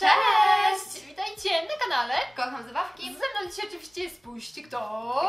Cześć! Witajcie na kanale. Kocham zabawki. Ze mną dzisiaj oczywiście jest Puści kto?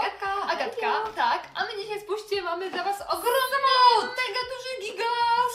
Agatka. Agatka, tak. A my dzisiaj spójrzcie, mamy dla Was ogromny, mega duży, giga,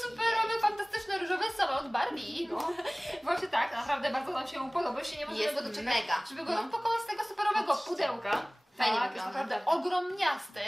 superowy, fantastyczny, różowy samolot Barbie. No. Właśnie tak, naprawdę bardzo nam się podoba, się nie możemy Jest go doczekać, mega. żeby go No. rozpakować z tego superowego pudełka. Fajnie tak, wygląda. naprawdę ogromniasty.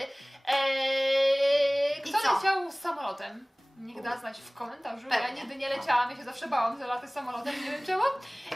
Eee, I kto co? leciał z samolotem? Niech da znać w komentarzu. Ja Pewnie. nigdy nie leciałam, ja się zawsze bałam za laty samolotem, nie wiem czemu.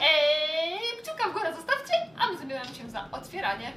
Eee, kciuka w górę zostawcie, a my zabieramy się za otwieranie.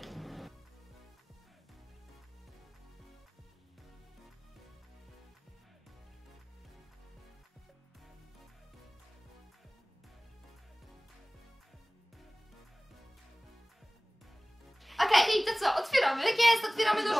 Okej, I to co, otwieramy? tak jest, otwieramy nasz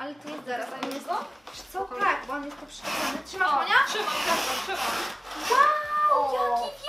ale tu jest zaraz, on jest... Co? Tak, bo on jest poprzyklejony. Trzymasz, Monia? Trzymam, trzymam, trzymam. Wow, O. jaki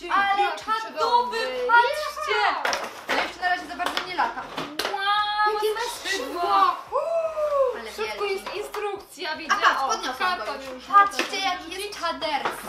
wielki. Ale jaki czadowy, patrzcie. No jeszcze na razie za bardzo nie lata. Wow, Jakie ma ma skrzydła. skrzydła. Ale W środku wielki. jest instrukcja, widzę. O, podniosłam go już. już. Patrzcie, jaki jest czaderski.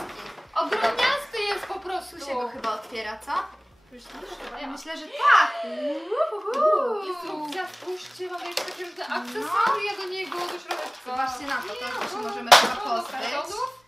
Ogromniasty jest po prostu. Tu się go chyba otwiera, co? Myślę, że tak. Uuu, Instrukcja, spójrzcie, mamy jeszcze takie różne akcesoria do niego, do środeczka. Zobaczcie na to, to Ja, już się o, możemy chyba o, pozbyć. kartonów?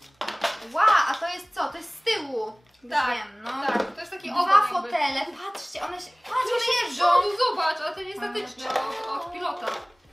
Wow, a to jest co? To jest z tyłu. Już Tak, wiem, no. Tak, to jest taki Dwa ogon jakby. fotele, patrzcie, one się, patrz, Tu one się jeżdżą. przodu, zobacz, ale ten jest statyczny od, od pilota.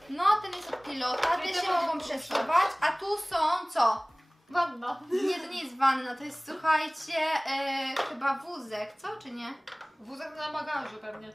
No, ten jest od pilota, te Czyli się mogą przesuwać, a tu są co? Wanna. Nie, to nie jest wanna, to jest, słuchajcie, e, chyba wózek, co, czy nie? Wózek na bagaże pewnie.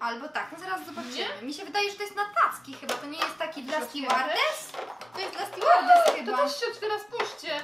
Albo tak, no zaraz zobaczymy. Mi się wydaje, że to jest na tacki chyba, to nie jest taki dla stewardess? To jest dla stewardess To chyba. też się otwiera, spójrzcie.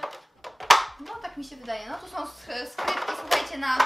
No tak mi się wydaje. No tu są sk- skrytki, słuchajcie, na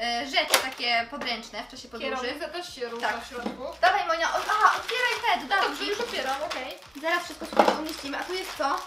e, rzeczy takie podręczne w czasie podróży. Kierownica też się rusza Tak. w środku. Dawaj Monia, o, aha, otwieraj te Dobrze, dodatki. już otwieram, okej. Zaraz wszystko sobie umieścimy. A tu jest co?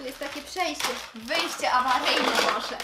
Tu jest takie przejście, wyjście awaryjne może.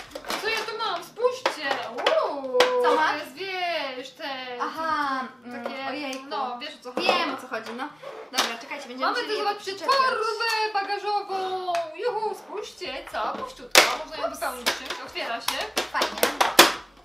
Co ja tu mam? Spójrzcie! Uuu, Co ma? To jest, wiesz, te... Aha, Takie, mm, ojejku. no, wiesz o co chodzi. Wiem o co chodzi, no. Dobra, czekajcie, będziemy Mamy musieli tu, je zobaczcie, przyczepiać. torbę bagażową. Juhu, spójrzcie, cała puściutka. Można ją wypełnić czymś, otwiera się. Fajnie.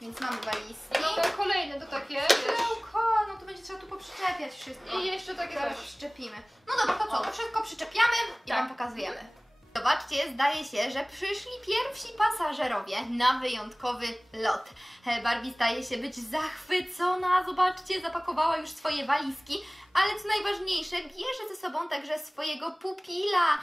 Więc mamy walizki. Mamy kolejne to takie, wiesz. Pudełko, no to będzie trzeba tu poprzyczepiać wszystko. I jeszcze takie Zaraz coś. przyczepimy. No dobra, to co? To wszystko przyczepiamy i Tak. Wam pokazujemy. Zobaczcie, zdaje się, że przyszli pierwsi pasażerowie na wyjątkowy lot. E, Barbie zdaje się być zachwycona. Zobaczcie, zapakowała już swoje walizki, ale co najważniejsze, bierze ze sobą także swojego pupila,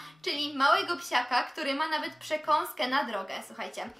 czyli małego psiaka, który ma nawet przekąskę na drogę. Słuchajcie,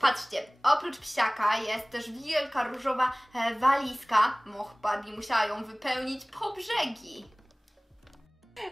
patrzcie, oprócz psiaka jest też wielka różowa e, walizka. Moch, Barbie musiała ją wypełnić po brzegi.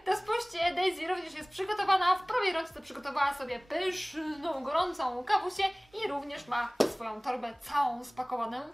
To spójrzcie, Daisy również jest przygotowana. W prawej rączce przygotowała sobie pyszną, gorącą kawusię i również ma swoją torbę całą spakowaną.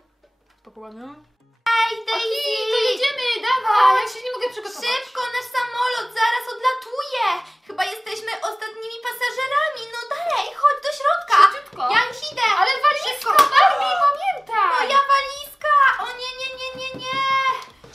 Spakowaną? Okej, Daisy! to jedziemy, dawaj! Ja się nie mogę przygotować. Szybko, nasz samolot zaraz odlatuje! Chyba jesteśmy ostatnimi pasażerami. No dalej, chodź do środka! Szybciutko. Ja już idę! Ale walizka, Szybko. Barbie, pamiętaj! Moja walizka! O nie, nie, nie, nie, nie!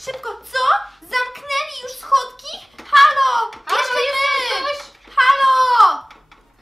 Szybko, co? Zamknęli już schodki? Halo! Halo, Jeszcze jest my! ktoś? Halo!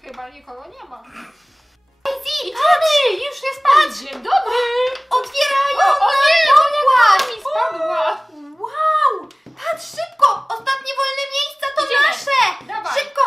Chyba nikogo nie ma. Daisy, Idziemy! Już jest! Dzień dobry! otwierają O, o nie, pokład! Mi spadła! Wow! Patrz szybko! Ostatnie wolne miejsca to Idziemy. nasze! Dawaj. Szybko!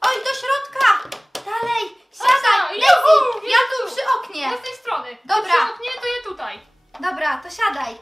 Oj, do środka! Dalej! Siadaj! Osa, Daisy! juhu, Ja tu juhu. przy oknie! Ja z tej strony. Dobra. Przy oknie to je tutaj. Dobra, to siadaj!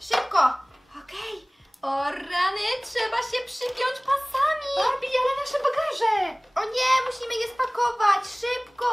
Szybko! Okej! O rany, trzeba się przypiąć pasami! Barbie, ale nasze bagaże! O nie, musimy je spakować! Szybko!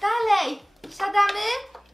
Dalej! Siadamy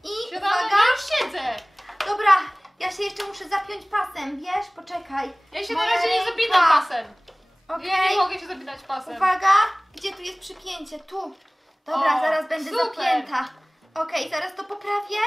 i Siadamy, uwaga! ja już siedzę. Dobra, ja się jeszcze muszę zapiąć pasem, Poczekaj. Ja się Moja na razie nie ręka. zapinam pasem. Ja nie mogę się zapinać pasem. Uwaga! Gdzie tu jest przypięcie? Tu! Dobra, O, zaraz będę super. zapięta. Okej, zaraz to poprawię.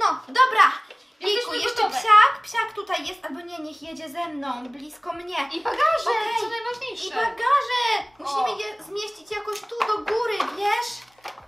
No, dobra! Jejku, jeszcze gotowe. psiak, psiak tutaj jest, albo nie, niech jedzie ze mną, blisko mnie. I bagaże, Okej. co I najważniejsze. bagaże! Musimy O. je zmieścić jakoś tu do góry, wiesz?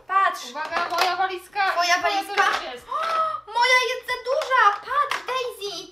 Patrz! Uwaga, moja walizka. Twoja i walizka? Moja jest za duża! Patrz, Daisy!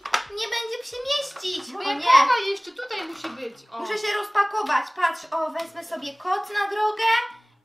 się mieścić. Moja o nie. kawa jeszcze tutaj musi być. O. Muszę się rozpakować. Patrz, o, wezmę sobie kot na drogę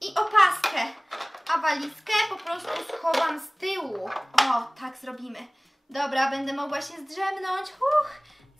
i opaskę. A walizkę po prostu schowam z tyłu. O, tak zrobimy. Dobra, będę mogła się zdrzemnąć. Huch,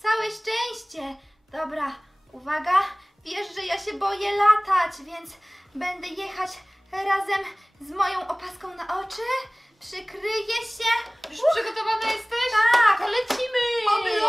całe szczęście. Dobra, uwaga. Wiesz, że ja się boję latać, więc będę jechać razem z moją opaską na oczy. Przykryję się. Już przygotowana jesteś? Tak. To lecimy. Oby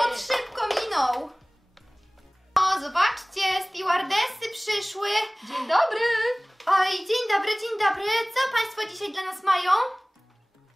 dobry. Co Państwo dzisiaj dla nas mają?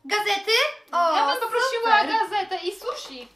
Gazety? O, ja bym poprosiła super. gazetę i sushi.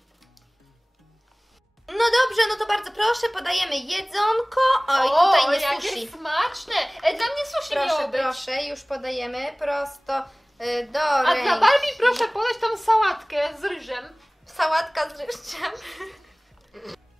No dobrze, no to bardzo proszę, podajemy jedzonko. Oj, tutaj nie jakie sushi. smaczne! E, dla mnie sushi miało Proszę, być. proszę, już podajemy prosto y, do A dla ręki. Barbie proszę podać tą sałatkę z ryżem. Sałatka z ryżem.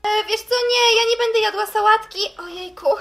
E, wiesz co, nie, ja nie będę jadła sałatki. Ojejku,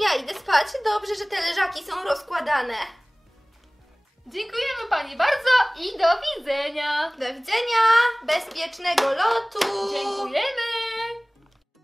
ja idę spać. Dobrze, że te leżaki są rozkładane. Dziękujemy Pani bardzo i do widzenia! Do widzenia, bezpiecznego lotu. Dziękujemy!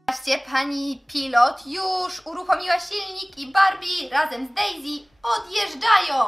Zobaczcie, pani pilot już uruchomiła silnik i Barbie razem z Daisy odjeżdżają.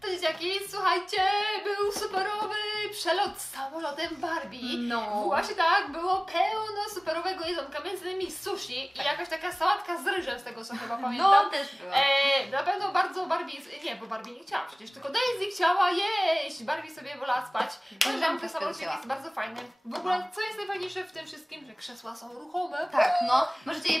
To dzieciaki, słuchajcie, był superowy przelot samolotem Barbie. No. Właśnie tak, było pełno superowego jedzonka, między innymi sushi i jakaś taka sałatka z ryżem z tego co chyba pamiętam. No, też było. E, na pewno bardzo Barbie, nie, bo Barbie nie chciała przecież, tylko Daisy chciała jeść, Barbie sobie wolała spać. Że wszystko samolot jest bardzo fajny. W ogóle, co jest najfajniejsze w tym wszystkim, że krzesła są ruchome. Tak, no, możecie je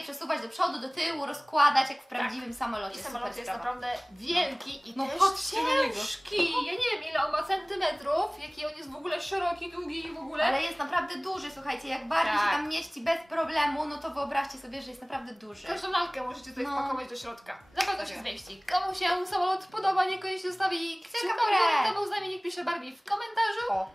przesuwać do przodu, do tyłu, rozkładać jak w prawdziwym samolocie. I samolot jest sprawa. naprawdę wielki i No, też ciężki. Ja nie wiem ile on ma centymetrów, jaki on jest w ogóle szeroki, długi i w ogóle. Ale jest naprawdę duży, słuchajcie, jak Barbie Tak. się tam mieści bez problemu, no to wyobraźcie sobie, że jest naprawdę duży. Każdą lalkę możecie tutaj No. wpakować do środka. Na pewno się Tak. zmieści. Komu się samolot podoba, niekoniecznie zostawi kciuka był z nami, niech pisze Barbie w komentarzu. O,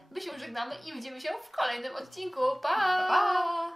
My się żegnamy i widzimy się w kolejnym odcinku. pa! pa.